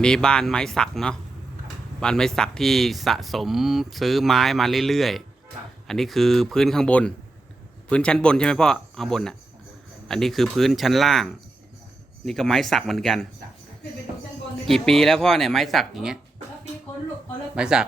นนี้บ้านไม้สักเนาะบ้านไม้สักที่สะสมซื้อไม้มาเรื่อยครับๆอันนี้คือพื้นข้างบน พื้นชั้นบนใช่ไหมพ่อข้างบนอะ อันนี้คือพื้นชั้นล่าง นี่ก็ไม้สักเหมือนกัน กี่ปีแล้วพ่อเนี่ยไม้สักอย่างเงี้ย ไม้สัก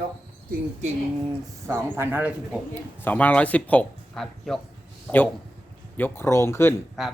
ยกจริงๆ 2,516 2516 ครับ ยกยก ยกโครงขึ้น ครับ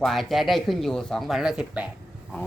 กว่าจะได้ขึ้นอยู่2,518 อ๋อ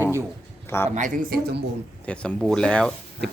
ขึ้นอยู่ครับหมายถึงเสร็จสมบูรณ์เสร็จสมบูรณ์แล้ว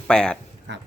18ครับ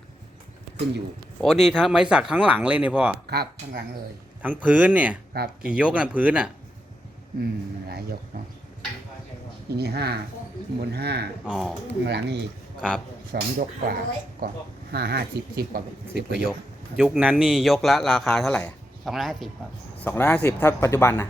ขึ้นอยู่ โอ้นี่ทั้งไม้สักทั้งหลังเลยเนี่ยพ่อครับข้างหลังเลย ทั้งพื้นเนี่ย ครับ กี่ยกนะพื้นอะ อืมหลายยกเนาะทีนี้ห้าบนห้าอ๋อข้างหลังอีกครับสองยกกว่าก็ห้าห้าสิบสิบกว่าสิบกว่ายก ยุคนั้นนี่ยกละราคาเท่าไหร่สองร้อยห้าสิบครับสองร้อยห้าสิบถ้าปัจจุบันนะ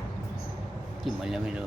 กี่หมดแล้วไม่รู้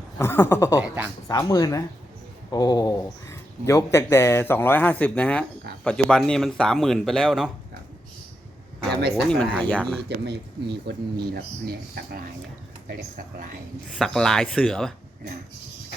หลายตังค์สามหมื่นนะ โอ้ยกจากแต่สองร้อยห้าสิบนะฮะ ครับ ปัจจุบันนี่มันสามหมื่นไปแล้วเนาะครับอ้าวจะไม่โอ้สักนี่มันลาหายยากนะจะไม่มีคนมีหรอกเนี่ยสักลายอะเขาเรียกสักลายเนี่ยสักลายเสือป่ะนะ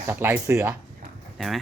สักลายเสือครับใช่ไหม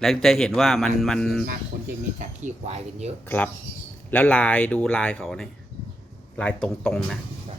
แล้วจะเห็นว่ามันมันมากคนจะมีสักขี้ควายกันเยอะ ครับ แล้วลายดูลายเขาเนี่ยลายตรงๆนะ ครับ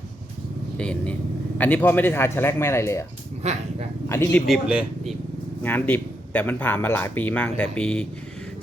จะเห็นนี่อันนี้พ่อไม่ได้ทาแฉลกไม่อะไรเลยเหรอะ ไม่ก็อันนี้ดิบๆเลย ดิบงานดิบ แต่มันผ่านมาหลายปีมากแต่ปี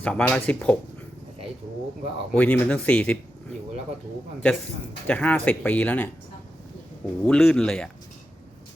2516ใส่ถูมันก็ออกมาโอ้ยนี่มันตั้ง40อยู่แล้วก็ถูบ้างจะเช็ดบ้างจะห้าสิบปีแล้วเนี่ยโอ้โหลื่นเลยอะ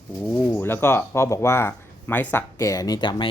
โอ้โหแล้วก็พ่อบอกว่าไม้สักแก่นี่จะไม่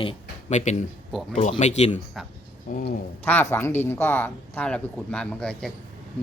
ไม่เป็นปลวกปลวกกินไม่กินครับโอ้ถ้าฝังดินก็ถ้าเราไปขุดมามันก็จะ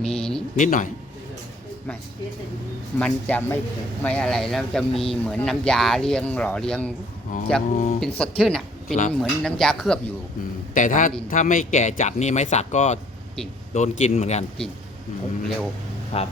มีนินิดหน่อย ไม่มันจะไม่ผุไม่อะไรแล้วจะมีเหมือนน้ำยาเลี้ยงหล่อเลี้ยง อ๋อ จะเป็นสดชื่นอะ เป็นครับ เหมือนน้ำยาเคลือบอยู่ อืมแต่ถ้าฝังดินถ้าไม่แก่จัดนี่ไม้สักก็กิน โดนกินเหมือนกันกินอืมผมเร็วครับ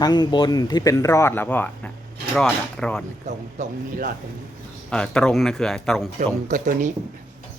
ข้างบนที่เป็นรอดแล้วพ่อนะรอดอะรอดตรงตรงนี้รอดตรงนี้เออตรงนะคืออะไรตรงตรงก็ตัวนี้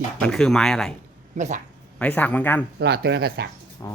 นี่มันคือไม้อะไร ไม่สัก ไม้สักเหมือนกันรอดตัวนั้นก็สัก อ๋อ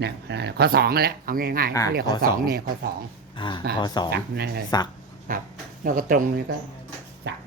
เนี่ยข้อสองนั่นแหละเอาง่ายๆอ่าเขาเรียกข้อข้อสสออง งเนี่ยข้อสองอ่าาพอสองสักนั่นเลยสัก ครับ แล้วก็ตรงนี้ก็สัก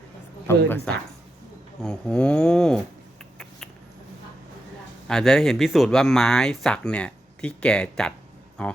ตรงกับสัก โอ้โหอาจจะได้เห็นพิสูจน์ว่าไม้สักเนี่ย ที่แก่จัดอ๋อ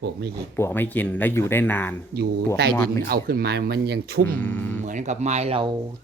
ปลูกไม่กี่ปลวกไม่กินแล้วอยู่ได้นาน อยู่ปลวกใต้มอดิดนไม่เอาขึ้นมามันยังชุ่มอืม เหมือนกับไม้เรา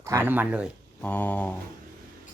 ทาน้ำมันเลย อ๋อ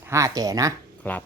ถ้าแก่นะ ครับ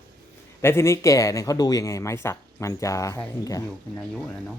แล้วทีนี้แก่เนี่ยเขาดูยังไงไม้สัก มันจะใช่มันจะอยู่เป็นอายุแล้วเนาะ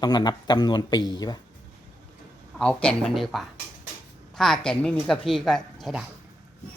ต้องนับจำนวนปีใช่ปะเอาแก่นมันดีกว่า ถ้าแก่นไม่มีกระพี้ก็ใช้ได้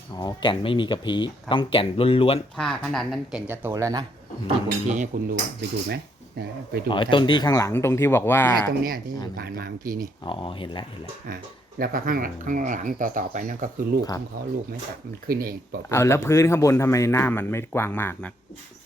อ๋อแก่นไม่มีกระพี้ครับต้องแก่นล้วนถ้าขนาดนั้นแก่นจะโตแล้วนะอืมที่ผมชี้ให้คุณดูไปดูไหมเออไปๆดูอ๋อต้นที่ข้างหลังตรงที่บอกว่าเนี่ยตรงเนี้ยที่อ่าผ่านมาเมื่อกี้นี่อ๋อเห็นแล้วเห็นแล้วอ่า แล้วก็ข้างหลังข้างหลังต่อต่อๆไปนั่นก็คือลูกครัขบองเขาลูกไม้สักมันขึ้นเองปกเอาแล้วพื้นข้างบนทำไมหน้ามันไม่กว้างมากนะ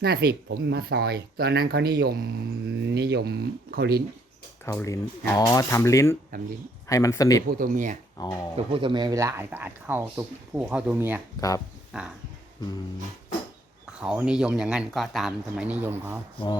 หน้าสิบผมมาซอย ตอนนั้นเขานิยมนิยมเข้าลิ้นเข้าลิ้น อ๋อทำลิ้นทำลิ้นให้มันสนิท ตัวผู้ตัวเมีย อ๋อ ตัวผู้ตัวเมียเวลาอัดก็อัดเข้าตัวผู้เข้าตัวเมีย ครับ อ่า อืม เขานิยมอย่างนั้นก็ตามสมัยนิยมเขา อ๋อ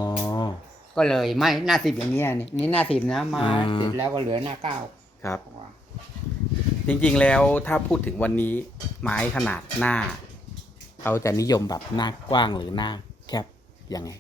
ก็เลยไม่หน้าสิบอย่างเงี้ยนี่นี่หน้าสิบนะมาอืม เสร็จแล้วก็เหลือหน้าเก้าครับ จริงๆแล้วถ้าพูดถึงวันนี้ไม้ขนาดหน้าเขาจะนิยมแบบหน้ากว้างหรือหน้าแคบยังไง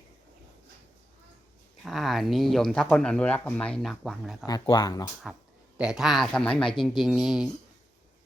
ถ้านิยมถ้าคนอนุรักษ์กับไม้หนักวังแล้วก็หน้ากว้างเนาะครับ แต่ถ้าสมัยใหม่จริง ๆ นี่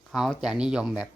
เขาจะนิยมแบบ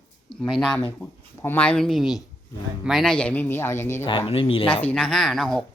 ไม่หน้าไม่เพราะไม้มันไม่มีอืมไม้หน้าใหญ่ไม่มีเอาอย่างนี้ดีกใช่ว่ามันไม่มีหแล้น้าวสี่หน้าห้าหน้าหก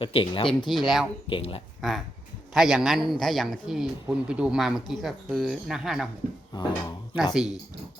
ก็เก่งแล้ว เต็มที่แล้ว เก่งแล้ว อ่า ถ้าอย่างนั้นถ้าอย่างที่คุณไปดูมาเมื่อกี้ก็คือหน้าห้าหน้าหกอ๋อหน้าครับสี่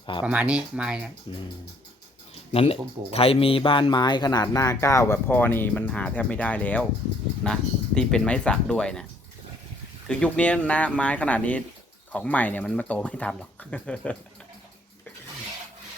ครับประมาณนี้ไม้นะอืมนั้นผมปลูกไว้ใครมีบ้านไม้ขนาดหน้าเก้าแบบพ่อนี่มันหาแทบไม่ได้แล้วนะที่เป็นไม้สักด้วยนะคือยุคนี้หน้าไม้ขนาดนี้ของใหม่เนี่ยมันมาโตไม่ทันหรอก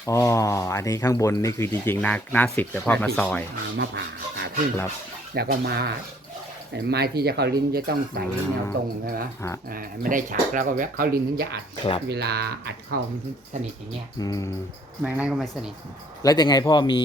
อ๋ออันนี้ข้างบนนี่คือจริงๆหน้าหน้าสิบแต่พ่อมาซอยามาผ่าผ่าครึ่งครับ แล้วก็มา ไอ้ไม้ที่จะเข้าลิ้นจะต้องใส่อ่าแนวตรงใช่ไหมฮะอ่าไม่ได้ฉากแล้วก็แวะเข้าลิ้นถึงจะอัด ครับ เวลาอัดเข้ามันถึงสนิทอย่างเงี้ยอืมไม่งั้นก็ไม่สนิท แล้วยังไงพ่อมี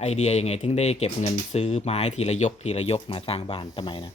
ไอเดียยังไง ถึงได้เก็บเงินซื้อไม้ทีละยกทีละยกมาสร้างบ้านทำไมนะ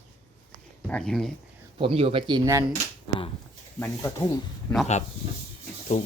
อ่าอย่างนี้ ผมอยู่ประจินนั้นอ่ามันก็ทุ่งเนาะครับผทุ่ง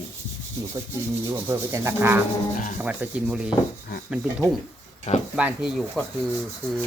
อยู่ก็จีนอยู่อำเภอประจันตคามอ่าจังหวัดประจินบุรี ฮะมันเป็นทุ่ง ครับ บ้านที่อยู่ก็คือคือ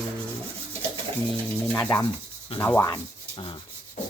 มีมีนาดำอ่านาหวานอ่า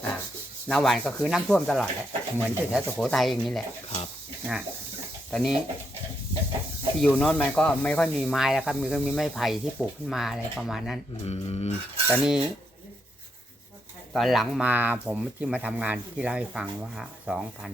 อ่านาหวานก็คือน้ำท่วมตลอดแหละเหมือนแถวๆสุโขทัยอย่างนี้แหละครับอ่าตอนนี้ที่อยู่โน้นมันก็ไม่ค่อยมีไม้แล้วครับ มีก็มีไม้ไผ่ที่ปลูกขึ้นมาอะไรประมาณนั้น อืมตอนนี้ ตอนหลังมาผมที่มาทำงานที่เล่าให้ฟังว่าสองพัน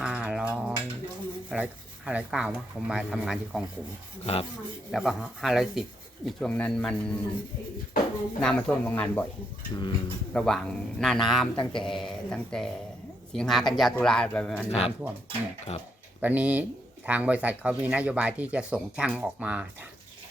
ห้าร้อยอะไรห้าร้อยเก้ามั้งผมมาทำงานที่กองขุมครับ แล้วก็ห้าร้อยสิบ อีกช่วงนั้นมันน้ำมาท่วมโรงงานบ่อย อืม ระหว่างหน้าน้ำตั้งแต่ตั้งแต่สิงหากันยาตุลาแบบนั้นครับ น้ำท่วมอืมครับ ตอนนี้ทางบริษัทเขามีนโยบายที่จะส่งช่างออกมา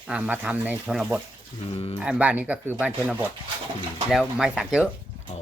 อ่ามาทำในชนบทอืมอันบ้านนี้ก็คือบ้านชนบท อืมแล้วไม้สักเยอะโอ้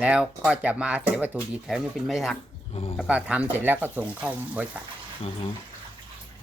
แล้วก็จะมาอาศัยวัตถุดิบแถวนี้เป็นไม้สัก อ๋อแล้วก็ทำเสร็จแล้วก็ส่งเข้าบริษัทอ่าฮะ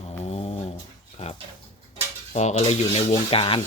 อ๋อ ครับ พ่อก็เลยอยู่ในวงการ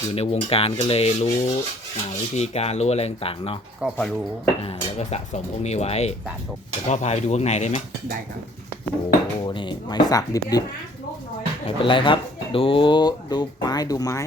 อยู่ในวงการก็เลยรู้อ่าวิธีการรู้อะไรต่างๆเนาะก็พอรู้อ่าแล้วก็สะสมพวกนี้ไว้สะสมเดี๋ยวพ่อพาไปดูข้างในได้ไหมได้ครับ โอ้โหนี่ไม้สักดิบๆไม่เป็นไรครับ ดูดูไม้ดูไม้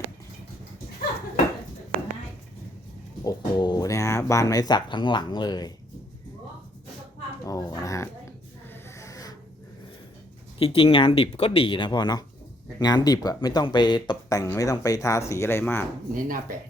โอ้โหเนี่ยฮะบ้านไม้สักทั้งหลังเลย โอ้นะฮะจริงๆงานดิบก็ดีนะพ่อเนาะ งานดิบอะไม่ต้องไปตกแต่งไม่ต้องไปทาสีอะไรมาก นี่หน้าแปด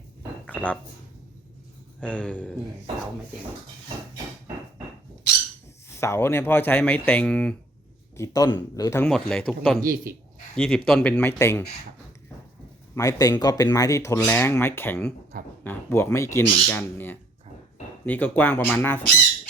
ครับ เออนี่เสาไม่เต็มเสาเนี่ยพ่อใช้ไม้เต็งกี่ต้น หรือทั้งหมดเลยทุกต้นยี่สิบยี่สิบต้นเป็นไม้เต็งครับไม้เต็งก็เป็นไม้ที่ทนแรงไม้แข็งครับนะบวกไม่กินเหมือนกันเนี่ยครับนี่ก็กว้างประมาณหน้า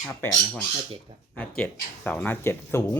ห้าแปดนะพ่อหน้าเจ็ดครับหน้าเจ็ดเสาหน้าเจ็ดสูง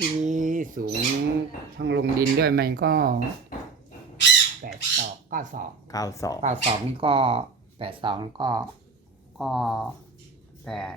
นี่สูงทั้งลงดินด้วยมันก็แปดศอกเก้าศอกเก้าสองเก้าศอกนี่ก็แปดศอกนี่ก็ก็แปด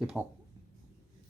สิบหก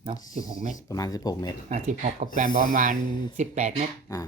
เนาะสิบหกเมตรประมาณสิบหกเมตร อ่าสิบหกก็แปลประมาณสิบแปดเมตร อ่า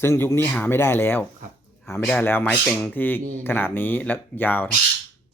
ซึ่งยุคนี้หาไม่ได้แล้ว ครับหาไม่ได้แล้วไม้เต็งที่นี่ ขนาดนี้แล้วยาว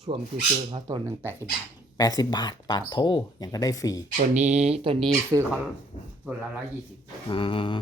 ช่วงที่ซื้อเขาต้นหนึ่งแปดสิบบาทแปดสิบบาท ปาดโทอย่างก็ได้ฟรี ตัวนี้ตัวนี้ซื้อเขา ตัวละร้อยยี่สิบอ่า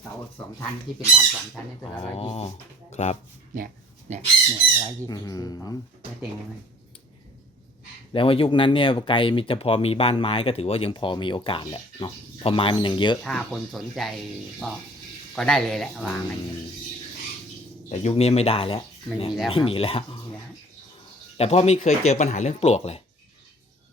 เสาสองชั้นที่เป็นทางสองชั้นนี่ตัวอ๋ละอร้อยยี่สิบครับ เนี่ยเนี่ยเนี่ยร้อยยี่อืสิบมซื้อเขาไม่เต็งเลยแล้วว่ายุคนั้นเนี่ยไกลมีจะพอมีบ้านไม้ก็ถือว่ายังพอมีโอกาสแหละเนาะเพอไม้มันยังเยอะถ้าคนสนใจก็ก็ได้เลยแหละวางไงอืมแต่ยุคนี้ไม่ได้แล้วไม่มีแล้ว ไม่มีแล้ว นี่นะแต่พ่อไม่เคยเจอปัญหาเรื่องปลวกเลยแล้ว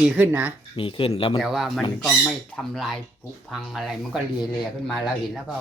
มีขึ้นนะ มีขึ้นแล้วมันแต่ว่ามันมันก็ไม่ทำลายผุพังอะไร มันก็เลียเลียขึ้นมาเราเห็นแล้วก็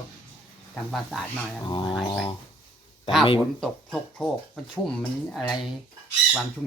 ทำความสะอาดมาแล้วอ๋อหายไปแต่ถ้าไม่ฝนตกโชกโชกมันชุ่มมันอะไรความชุ่ม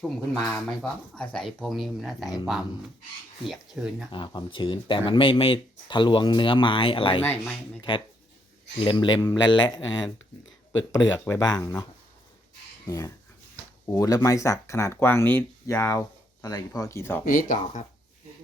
ชุ่มขึ้นมา มันก็อาศัยพวกนี้มันอาศัยความเปียกชื้นนะอ่าความชื้น แต่มันไม่ไม่ทะลวงเนื้อไม้อะไรไม่ไม่ไม่แค่เล็มเล็มๆและและเปลือกเปลือกๆไว้บ้างเนาะเนี่ยโอ้แล้วไม้สักขนาดกว้างนี้ยาว เท่าไหร่พ่อกี่ศอกนี่ต่อครับ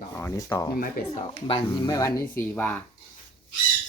ต่ออ๋อนี่ต่อนี่ไม้เป็ดสอกบ้านนี้เมื่อวันนี้สี่วา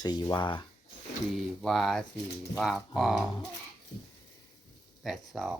สี่วาสี่วาสี่วาอ๋อก็แปดศอก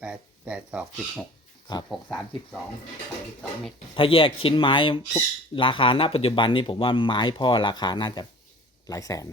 แปดแปดศอกสิบหกครับหกสามสิบสองสามสิบสองเมตร ถ้าแยกชิ้นไม้พวกราคาณปัจจุบันนี้ผมว่าไม้พ่อราคาน่าจะหลายแสน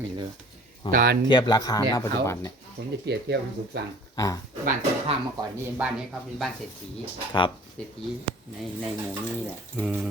ไม่เลยอ่า ตอนเทียบราคาเนี่ยณปัจจุบันเนี่ยผมจะเปรียบเทียบให้คุณฟังอ่า บ้านตรงข้ามเมื่อก่อนนี่บ้านนี้เขาเป็นบ้านเศรษฐีครับ เศรษฐีในในหมู่นี้แหละอืม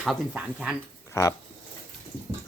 เขาเป็นสามชั้น ครับ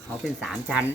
เขาเป็นสามชั้น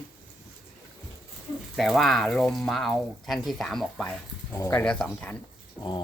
แต่ว่าลมมาเอาชั้นที่สามออกไป อ๋อ ก็เหลือสองชั้น อ๋อ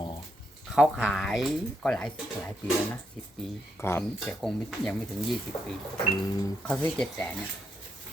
เขาขายก็หลายหลายปีแล้วนะสิบปีครับถึงแต่คงไม่ยังไม่ถึงยี่สิบปี อืมเขาซื้อเจ็ดแสนเนี่ย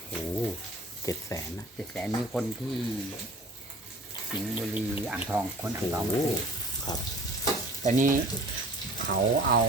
โอ้ เจ็ดแสนนะเจ็ดแสนมีคนที่สิงห์บุรีอ่างทองคนอ่างทองโอ้มาซื้อครับ แต่นี้เขาเอา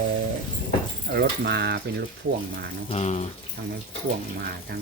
รถมาเป็นรถพ่วงมาเนาะอ่าทั้งรถพ่วงมาทั้ง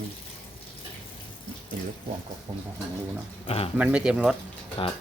เป็นรถพ่วงก็คงคงดูเนาะอ่ามันไม่เต็มรถ ครับ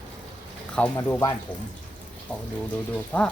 เขามาดูบ้านผมเขาดูดูดูพ่อ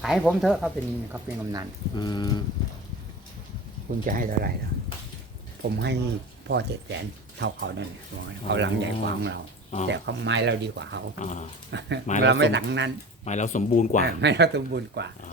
ขายให้ผมเถอะเขาเป็นเขาเป็นกำนันอืมคุณจะให้เท่าไหร่ล่ะผมให้ พ่อเจ็ดแสนเท่าเขานั่นแหละบอกให้เขาหลังใหญ่กว่าของเรา อ๋อแต่เขาไม้เราดีกว่าเขาอ่าไม้เราเราไม่สมหลังนั้นไม้เราสมบูรณ์กว่าไม้เราสมบูรณ์กว่า อ่า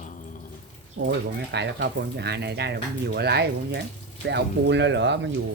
โอ้ยผมไม่ขายแล้วครับผมจะหาไหนได้แล้วผมอยู่อะไรผมจะไปเอาปูนแล้วเหรอมาอยู่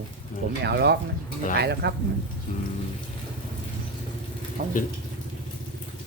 ผมไม่เอาล็อกนะไม่ขายแล้วครับอืมเขา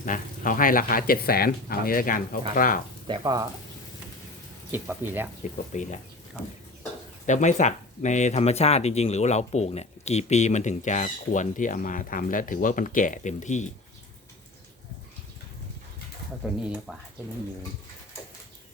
นะเขาให้ราคาเจ็ดแสนเอางี้แล้วกันคร่าวแต่ก็สิบกว่าปีแล้วๆสิบกว่าปีแล้วครับ แต่ไม้สักในธรรมชาติจริง ๆ หรือว่าเราปลูกเนี่ยกี่ปีมันถึงจะควรที่เอามาทำแล้วถือว่ามันแก่เต็มที่เอาตัวนี้ดีกว่าตัวนี้อยู่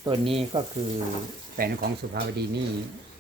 ตัวนี้ก็คือแฟนของสุภาวดีนี่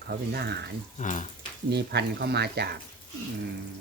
เขาเป็นทหาร อ่านี่พันธุ์เขามาจากอืม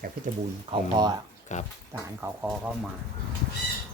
จากเพชรบูรณ์เขาคออะครับ ทหารเขาคอเขามา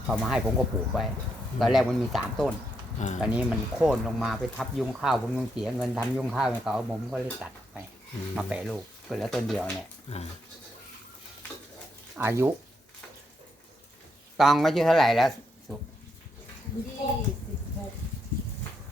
เขามาให้ผมก็ปลูกไว้ตอนแรกมันมีสามต้นอ่า ตอนนี้มันโค่นลงมาไปทับยุงข้าวผมต้องเสียเงินทำยุงข้าวให้เขาผมก็เลยตัดไปอืมาแปรรูปก็เหลือต้นเดียวเนี่ยอ่าอายุ ตองอายุเท่าไหร่แล้วสุยี่สิบหก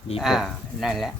ยี่อ่าสิบนั่นแหละ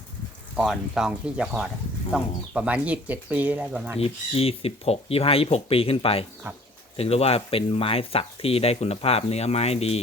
ก่อนตองที่จะคลอดอะต้องอ๋อประมาณยี่สิบเจ็ดปีแล้วประมาณยี่ยี่สิบหกยี่ห้ายี่หกปีขึ้นไปครับ ถึงเรียกว่าเป็นไม้สักที่ได้คุณภาพเนื้อไม้ดี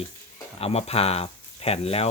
เอามาผ่าแผ่นแล้ว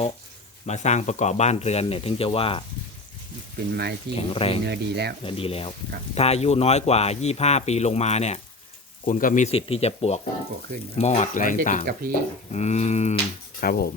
มาสร้างประกอบบ้านเรือนเนี่ยถึงจะว่า เป็นไม้ที่แข็งแรง มีเนื้อดีแล้วเนื้อดีแล้ว ครับ ถ้าอายุน้อยกว่ายี่ห้าปีลงมาเนี่ย คุณก็มีสิทธิ์ที่จะปลวก ปลูกขึ้นมอดแรงมันจะติต่าดงกับพี่อืม ครับผม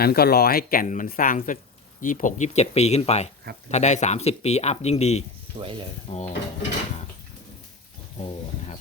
นั้นก็รอให้แก่นมันสร้างสักยี่หกยี่เจ็ดปีขึ้นไป ครับถ้าได้สามสิบปีอัพยิ่งดี สวยเลย โอ้ครับโอ้นะครับ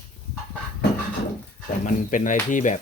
แต่มันเป็นอะไรที่แบบ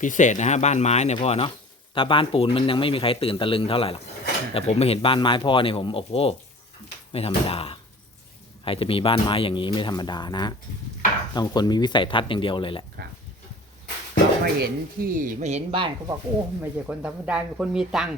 พิเศษนะฮะ บ้านไม้เนี่ยพ่อเนาะ ถ้าบ้านปูนมันยังไม่มีใครตื่นตะลึงเท่าไหร่หรอกแต่ผมมาเห็นบ้านไม้พ่อเนี่ยผมโอ้โหไม่ธรรมดา ใครจะมีบ้านไม้อย่างนี้ไม่ธรรมดานะต้องคนมีวิสัยทัศน์อย่างเดียวเลยแหละครับเรามาเห็นที่ไม่เห็นบ้านเขาบอกโอ้ไม่ใช่คนธรรมดาเป็นคนมีตังค์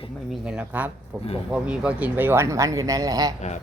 ผมไม่มีเงินแล้วครับ ผมอืมผมพอมีพอกินไปวันวันๆกันนั่นแหละครับ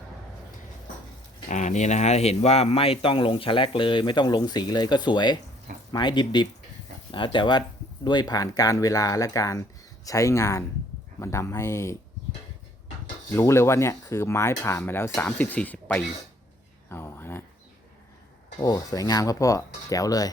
อ่านี่นะฮะเห็นว่าไม่ต้องลงแฉลกเลย ไม่ต้องลงสีเลยก็สวยครับไม้ดิบครับๆ นะแต่ว่าด้วยผ่านการเวลาและการใช้งานมันทำให้ รู้เลยว่าเนี่ยคือไม้ผ่านมาแล้วสามสิบสี่สิบปีอ๋อนะโอ้ สวยงามครับพ่อแจ๋วเลย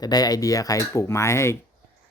จะได้ไอเดียใครปลูกไม้ให้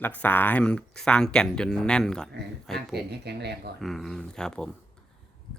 รักษาให้มันสร้างแก่นจนแน่นก่อนเออสร้างเก่นให้แข็งแรงก่อน อืมครับผม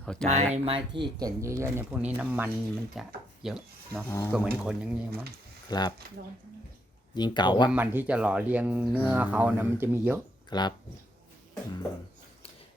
เข้าใจไม้ละไม้ที่เก่นเยอะๆเนี่ยพวกนี้น้ำมันมันจะเยอะเนาะอ๋อก็เหมือนคนอย่างนี้มั้งครับร้อน ยิ่งเก่าเก่าว่าอะมันที่จะหล่อเลี้ยงเนื้อเขานะมันจะมีเยอะ ครับอืม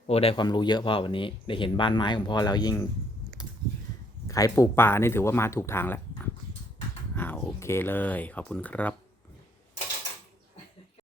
โอ้ได้ความรู้เยอะพ่อวันนี้ ได้เห็นบ้านไม้ของพ่อแล้วยิ่งขายปลูกป่านี่ถือว่ามาถูกทางแล้วอ่าโอเคเลย ขอบคุณครับ